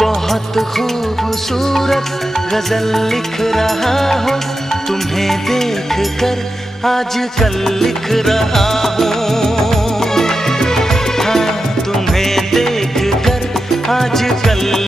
बहुत खूबसूरत गज़ल लिख रहा हूँ, तुम्हें देख कर आज कल लिख रहा हूँ। हाँ तुम्हें देख कर आज कल